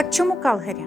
Так чому Калгарі?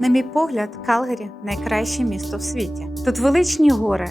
На мій погляд, Калгарі найкраще місто в світі. Тут величні гори,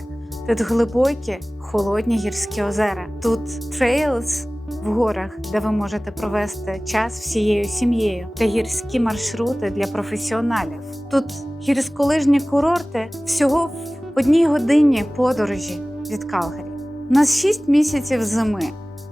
тут глибокі, холодні гірські озера. Тут трейлс в горах, де ви можете провести час всією сім'єю, та гірські маршрути для професіоналів. Тут гірськолижні курорти всього в одній годині подорожі від Калгарі. У нас 6 місяців зими.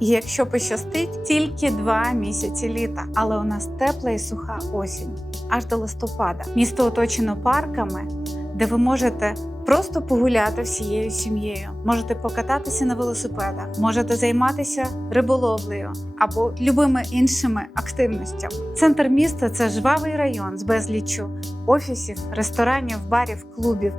І якщо пощастить, тільки два місяці літа, але у нас тепла і суха осінь аж до листопада. Місто оточено парками, де ви можете просто погуляти всією сім'єю. Можете покататися на велосипедах, можете займатися риболовлею або любими іншими активностями. Центр міста це жвавий район з безліччю офісів, ресторанів, барів, клубів.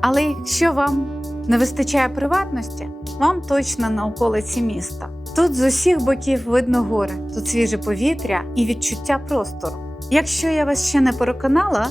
Але якщо вам не вистачає приватності, вам точно на околиці міста. Тут з усіх боків видно гори, тут свіже повітря і відчуття простору. Якщо я вас ще не переконала,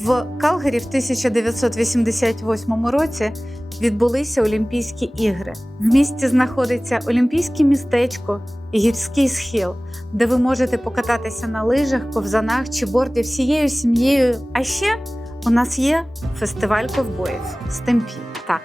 в Калгарі в 1988 році відбулися Олімпійські ігри. В місті знаходиться Олімпійське містечко і гірський схил, де ви можете покататися на лижах, ковзанах чи борді всією сім'єю. А ще у нас є фестиваль ковбоїв Стемпі. Так,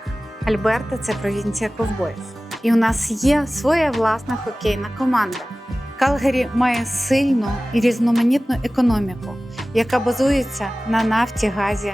Альберта це провінція ковбоїв. І у нас є своя власна хокейна команда. Калгарі має сильну і різноманітну економіку, яка базується на нафті, газі,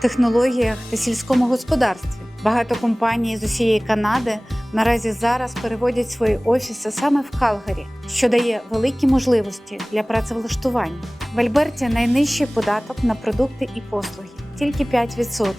технологіях та сільському господарстві. Багато компаній з усієї Канади наразі зараз переводять свої офіси саме в Калгарі, що дає великі можливості для працевлаштування. В Альберті найнижчий податок на продукти і послуги тільки 5%.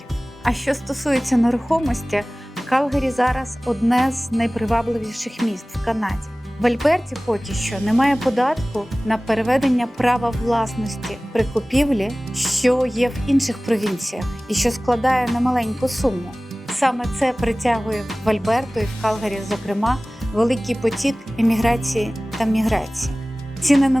А що стосується нерухомості, Калгарі зараз одне з найпривабливіших міст в Канаді. В Альберті поки що немає податку на переведення права власності при купівлі, що є в інших провінціях, і що складає немаленьку суму. Саме це притягує в Альберту і в Калгарі, зокрема, великий потік еміграції та міграції. Ціни на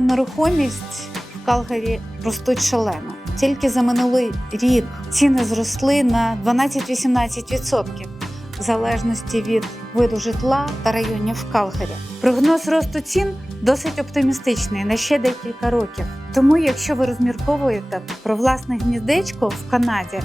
нерухомість в Калгарі ростуть шалено. Тільки за минулий рік ціни зросли на 12-18% в залежності від виду житла та районів в Калгарі. Прогноз росту цін досить оптимістичний на ще декілька років. Тому, якщо ви розмірковуєте про власне гніздечко в Канаді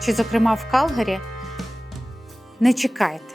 чи, зокрема, в Калгарі, не чекайте,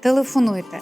телефонуйте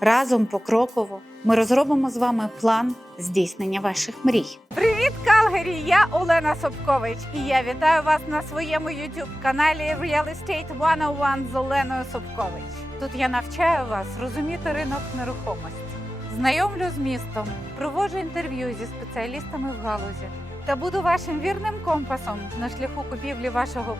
разом покроково. Ми розробимо з вами план здійснення ваших мрій. Привіт, Калгарі! Я Олена Собкович, і я вітаю вас на своєму youtube каналі Real Estate 101 з Оленою Собкович. Тут я навчаю вас розуміти ринок нерухомості, знайомлю з містом, проводжу інтерв'ю зі спеціалістами в галузі та буду вашим вірним компасом на шляху купівлі вашого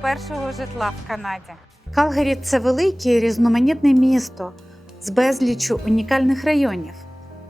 першого житла в Канаді. Калгарі це велике різноманітне місто з безліччю унікальних районів.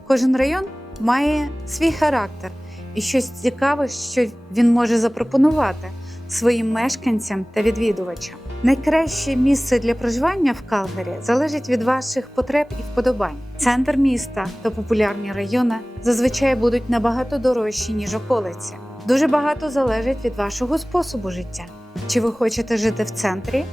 Кожен район має свій характер і щось цікаве, що він може запропонувати своїм мешканцям та відвідувачам. Найкраще місце для проживання в Калгарі залежить від ваших потреб і вподобань. Центр міста та популярні райони зазвичай будуть набагато дорожчі, ніж околиці. Дуже багато залежить від вашого способу життя. Чи ви хочете жити в центрі,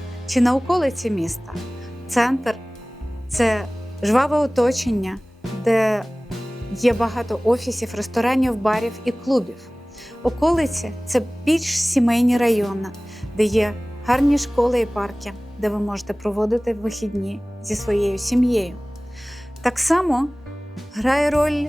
чи на околиці міста? Центр це жваве оточення, де є багато офісів, ресторанів, барів і клубів. Околиці це більш сімейні райони, де є гарні школи і парки, де ви можете проводити вихідні зі своєю сім'єю. Так само грає роль,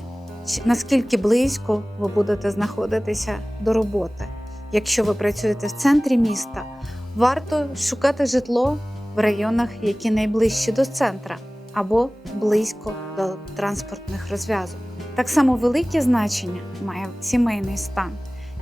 наскільки близько ви будете знаходитися до роботи. Якщо ви працюєте в центрі міста, варто шукати житло в районах, які найближчі до центра або близько до транспортних розв'язок. Так само велике значення має сімейний стан.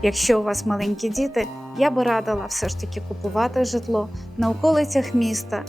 Якщо у вас маленькі діти, я би радила все ж таки купувати житло на околицях міста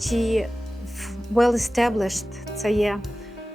чи в well-established, це є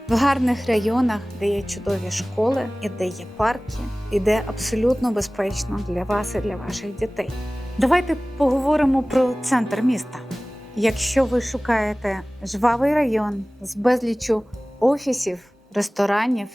в гарних районах, де є чудові школи, і де є парки, і де абсолютно безпечно для вас і для ваших дітей. Давайте поговоримо про центр міста. Якщо ви шукаєте жвавий район з безліччю офісів, ресторанів,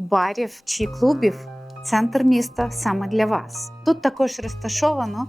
барів чи клубів, центр міста саме для вас. Тут також розташовано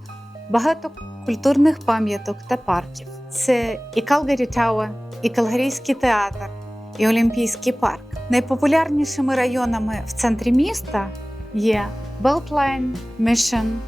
багато культурних пам'яток та парків. Це і Калгарі Тауер, і Калгарійський театр, і Олімпійський парк. Найпопулярнішими районами в центрі міста є Белтлайн, Мішен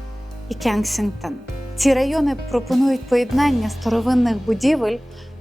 і Кенсінгтон. Ці райони пропонують поєднання старовинних будівель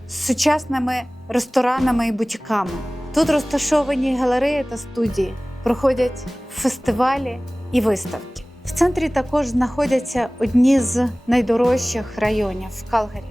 з сучасними ресторанами і бутіками. Тут розташовані галереї та студії, проходять фестивалі і виставки. В центрі також знаходяться одні з найдорожчих районів в Калгарі.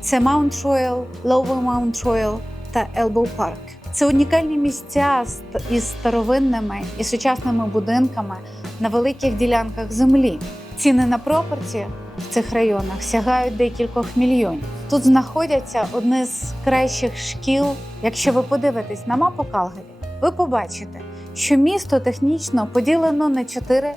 Це Маунт Роял, Lower Маунт Роял та Елбоу Парк. Це унікальні місця із старовинними і сучасними будинками на великих ділянках землі. Ціни на пропорті в цих районах сягають декількох мільйонів. Тут знаходяться одні з кращих шкіл. Якщо ви подивитесь на мапу Калгарі, ви побачите, що місто технічно поділено на чотири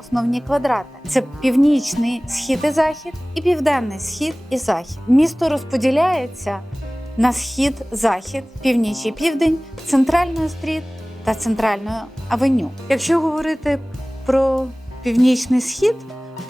основні квадрати: це північний схід і захід, і південний схід і захід. Місто розподіляється на схід, захід, північ і південь, центральною стріт та центральною авеню. Якщо говорити про північний схід,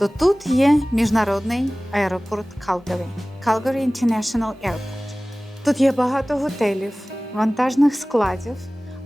то тут є міжнародний аеропорт Calgary – Calgary International Airport. Тут є багато готелів, вантажних складів,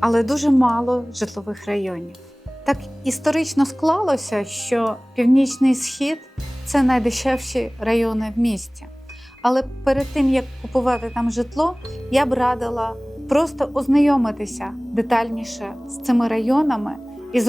але дуже мало житлових районів. Так історично склалося, що північний схід це найдешевші райони в місті. Але перед тим як купувати там житло, я б радила просто ознайомитися детальніше з цими районами і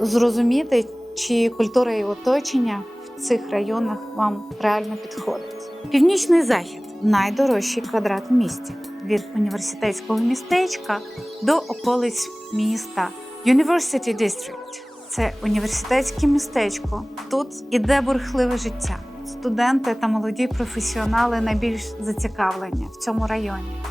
зрозуміти, чи культура і оточення в цих районах вам реально підходить. Північний захід найдорожчий квадрат в місті від університетського містечка до околиць міста. University District – це університетське містечко. Тут іде бурхливе життя. Студенти та молоді професіонали найбільш зацікавлені в цьому районі.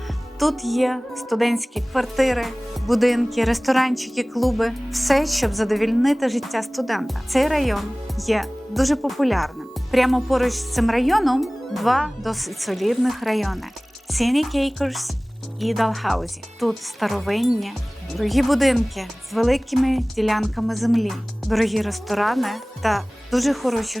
Тут є студентські квартири, будинки, ресторанчики, клуби все, щоб задовільнити життя студента. Цей район є дуже популярним. Прямо поруч з цим районом два досить солідних райони: Scenic Acres і Далхаузі. Тут старовинні, дорогі будинки з великими ділянками землі, дорогі ресторани та дуже хороші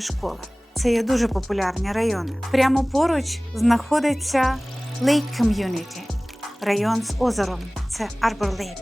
школи. Це є дуже популярні райони. Прямо поруч знаходиться Lake Community, район з озером. Це Арбор Лейк.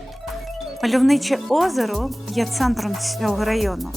Мальовниче озеро є центром цього району.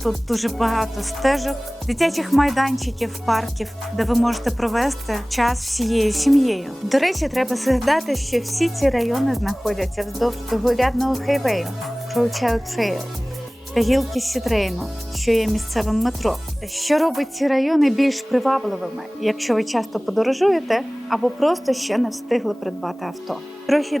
Тут дуже багато стежок, дитячих майданчиків, парків, де ви можете провести час всією сім'єю. До речі, треба згадати, що всі ці райони знаходяться вздовж довгорядного Crowchild Trail та гілки Сітрейну, що є місцевим метро, що робить ці райони більш привабливими, якщо ви часто подорожуєте або просто ще не встигли придбати авто. Трохи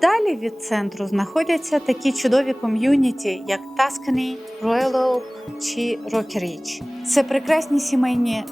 далі від центру знаходяться такі чудові ком'юніті, як Tuscany, Royal Oak чи Rocky Ridge. Це прекрасні сімейні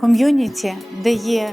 ком'юніті, де є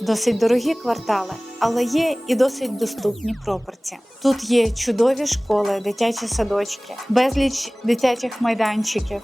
досить дорогі квартали, але є і досить доступні пропорті. Тут є чудові школи, дитячі садочки, безліч дитячих майданчиків.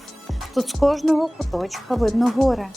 Тут з кожного куточка видно горе,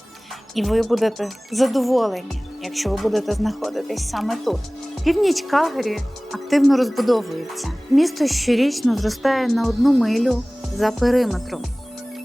і ви будете задоволені, якщо ви будете знаходитись саме тут. Північ Калгарі активно розбудовується. Місто щорічно зростає на одну милю за периметром.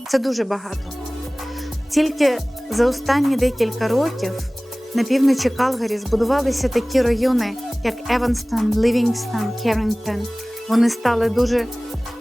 Це дуже багато. Тільки за останні декілька років на півночі Калгарі збудувалися такі райони, як Еванстон, Лівінгстон, Керрінгтон. Вони стали дуже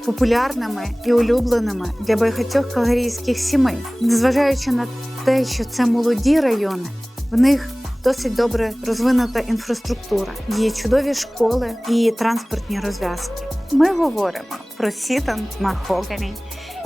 популярними і улюбленими для багатьох калгарійських сімей. Незважаючи на те, що це молоді райони, в них досить добре розвинута інфраструктура. Є чудові школи і транспортні розв'язки. Ми говоримо про Сітон, Махогані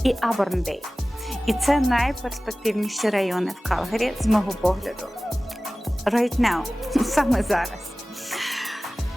і Аберндей. І це найперспективніші райони в Калгарі з мого погляду. Right now, саме зараз.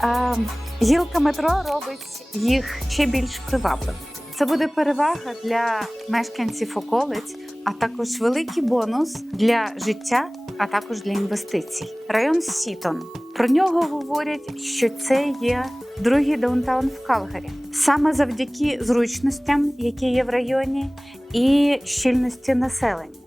А, гілка метро робить їх ще більш привабливими. Це буде перевага для мешканців околиць, а також великий бонус для життя, а також для інвестицій. Район Сітон. Про нього говорять, що це є другий даунтаун в Калгарі. Саме завдяки зручностям, які є в районі, і щільності населення.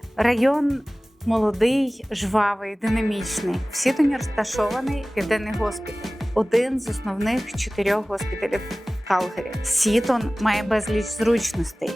Район молодий, жвавий, динамічний. В Сітоні розташований південний госпіталь, один з основних чотирьох госпіталів Калгарі. Сітон має безліч зручностей.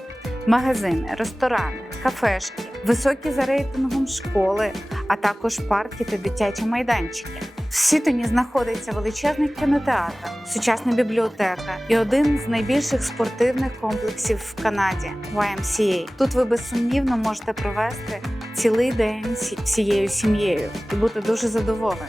магазини, ресторани, кафешки, високі за рейтингом школи, а також парки та дитячі майданчики. В Сітоні знаходиться величезний кінотеатр, сучасна бібліотека і один з найбільших спортивних комплексів в Канаді YMCA. Тут ви безсумнівно можете провести цілий день сі- всією сім'єю і бути дуже задоволені.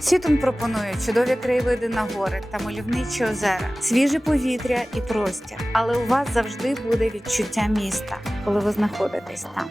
Сітон пропонує чудові краєвиди на гори та мальовничі озера, свіже повітря і простір, але у вас завжди буде відчуття міста, коли ви знаходитесь там.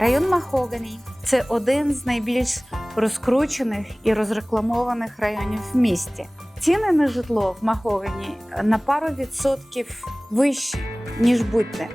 Район Махогані це один з найбільш розкручених і розрекламованих районів в місті. Ціни на житло в Махогані на пару відсотків вищі, ніж будь-де.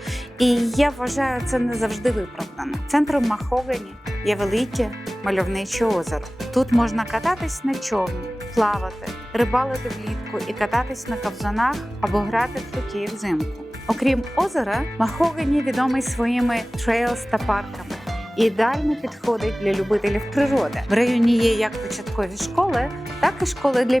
І я вважаю це не завжди виправдано. Центром Махогані є велике мальовниче озеро. Тут можна кататись на човні, плавати, рибалити влітку і кататись на ковзанах або грати в хокей взимку. Окрім озера, Махогані відомий своїми трейлс та парками. Ідеально підходить для любителів природи. В районі є як початкові школи, так і школи для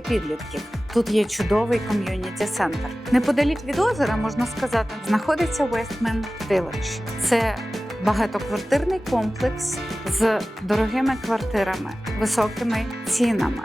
підлітків. Тут є чудовий ком'юніті центр. Неподалік від озера, можна сказати, знаходиться Westman Village. Це багатоквартирний комплекс з дорогими квартирами, високими цінами,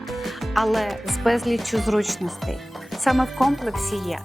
але з безліччю зручностей. Саме в комплексі є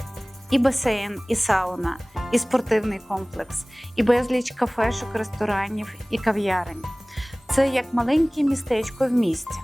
і басейн, і сауна, і спортивний комплекс, і безліч кафешок, ресторанів і кав'ярень. Це як маленьке містечко в місті.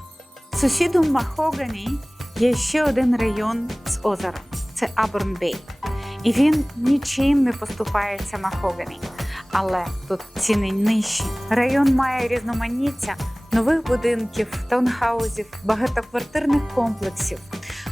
Сусідом Махогані є ще один район з озером це Аберн Бей. І він нічим не поступається Махогані. Але тут ціни нижчі. Район має різноманіття нових будинків, таунхаузів, багатоквартирних комплексів,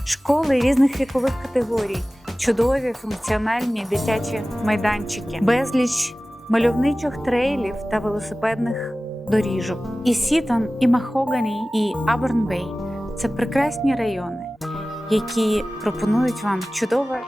школи різних вікових категорій, чудові функціональні дитячі майданчики, безліч мальовничих трейлів та велосипедних доріжок. І Сітон, і Махогані, і Абернбей це прекрасні райони, які пропонують вам чудове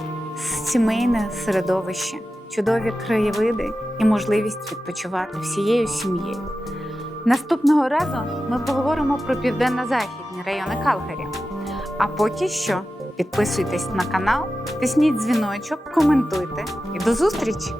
сімейне середовище, чудові краєвиди і можливість відпочивати всією сім'єю. Наступного разу ми поговоримо про південно-західні райони Калгарі. А поки що підписуйтесь на канал, тисніть дзвіночок, коментуйте і до зустрічі!